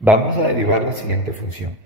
Vamos a derivar la siguiente función.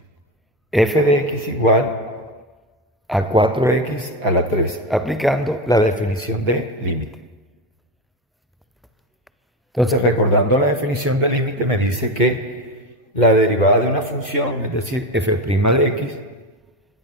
f de x igual a 4x a la 3, aplicando la definición de límite. Entonces, recordando la definición de límite, me dice que la derivada de una función, es decir, f' de x,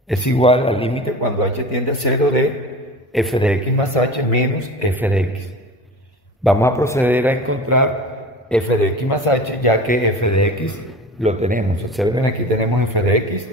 es igual al límite cuando h tiende a 0 de f de x más h menos f de x. Vamos a proceder a encontrar f de x más h, ya que f de x lo tenemos. Observen, aquí tenemos f de x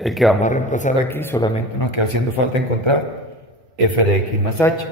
el que vamos a reemplazar aquí solamente nos queda haciendo falta encontrar f de x más h.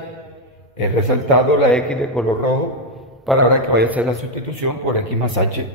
He resaltado la x de color rojo para ahora que vaya a hacer la sustitución por x más h.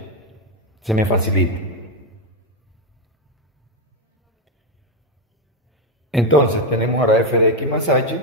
Se me facilita. Entonces tenemos ahora f de x más h.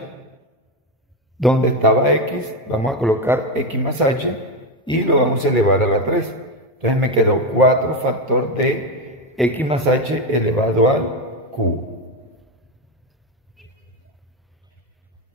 Donde estaba x, vamos a colocar x más h y lo vamos a elevar a la 3. Entonces me quedó 4 factor de x más h elevado al cubo.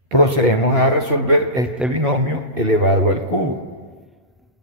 Procedemos a resolver este binomio elevado al cubo.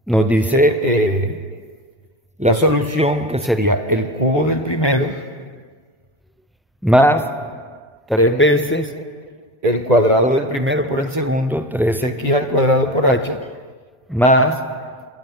Nos dice eh, la solución que sería el cubo del primero más tres veces el cuadrado del primero por el segundo, 3x al cuadrado por h, más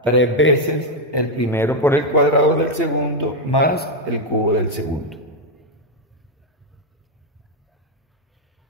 tres veces el primero por el cuadrado del segundo más el cubo del segundo.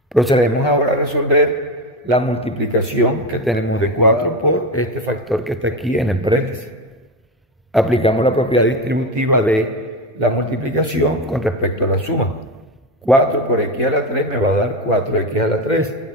Procedemos ahora a resolver la multiplicación que tenemos de 4 por este factor que está aquí en el paréntesis. Aplicamos la propiedad distributiva de la multiplicación con respecto a la suma. 4 por x a la 3 me va a dar 4x a la 3.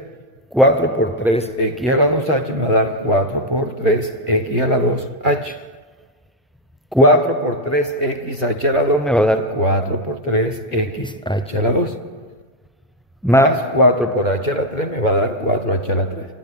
4 por 3x a la 2h me va a dar 4 por 3x a la 2h. 4 por 3xh a la 2 me va a dar 4 por 3xh a la 2. Más 4 por h a la 3 me va a dar 4h a la 3.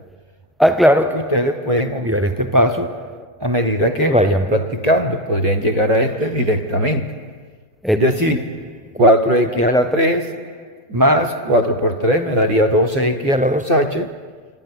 Aclaro que ustedes pueden obviar este paso a medida que vayan practicando. Podrían llegar a este directamente. Es decir, 4x a la 3 más 4 por 3 me daría 12x a la 2h,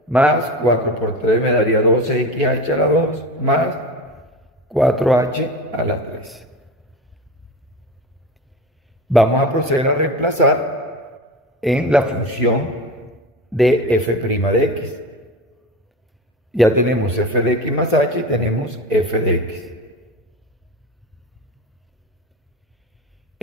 más 4 por 3 me daría 12xh a la 2, más 4h a la 3. Vamos a proceder a reemplazar en la función de f' de x. Ya tenemos f de x más h y tenemos f de x.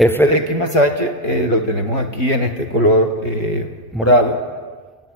f de x más h eh, lo tenemos aquí en este color eh, morado.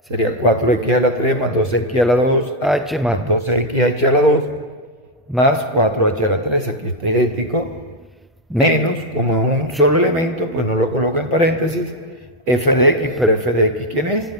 Sería 4x a la 3 más 2x a la 2, h más 12xh a la 2, más 4h a la 3, aquí está idéntico, menos, como un solo elemento, pues no lo coloco en paréntesis, f de x, pero f de x, ¿quién es?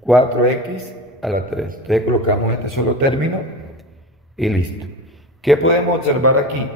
4x a la 3. Entonces colocamos este solo término y listo. ¿Qué podemos observar aquí?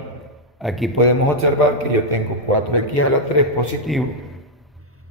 Aquí podemos observar que yo tengo 4x a la 3 positivo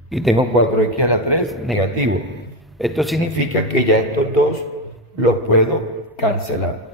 y tengo 4x a la 3 negativo. Esto significa que ya estos dos los puedo cancelar.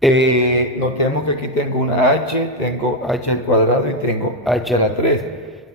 Eh, notemos que aquí tengo una h, tengo h al cuadrado y tengo h a la 3.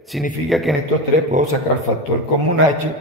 Significa que en estos tres puedo sacar factor común h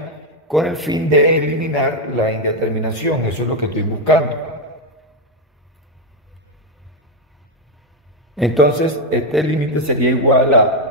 con el fin de eliminar la indeterminación. Eso es lo que estoy buscando. Entonces, este límite sería igual a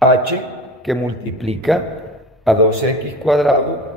h que multiplica a 12x cuadrado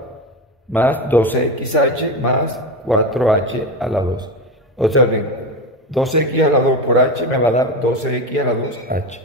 más 12xh más 4h a la 2. O sea, 12x a la 2 por h me va a dar 12x a la 2h.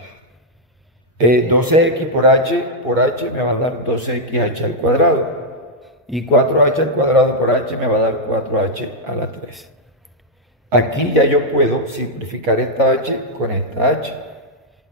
12x por h por h me va a dar 12xh al cuadrado. Y 4h al cuadrado por h me va a dar 4h a la 3. Aquí ya yo puedo simplificar esta h con esta h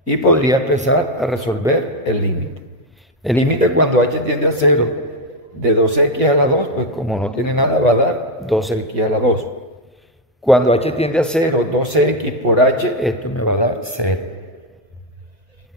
y podría empezar a resolver el límite. El límite cuando h tiende a 0 de 2x a la 2, pues como no tiene nada va a dar 2x a la 2. Cuando h tiende a 0, 12x por h, esto me va a dar 0.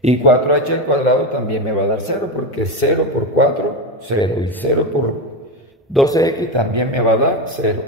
Y 4h al cuadrado también me va a dar 0 porque 0 por 4, 0. Y 0 por 12x también me va a dar 0.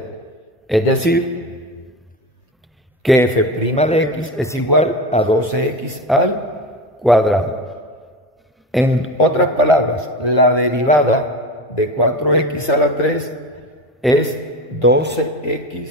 Es decir, que f' de x es igual a 12x al cuadrado. En otras palabras, la derivada de 4x a la 3 es 12x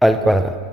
al cuadrado.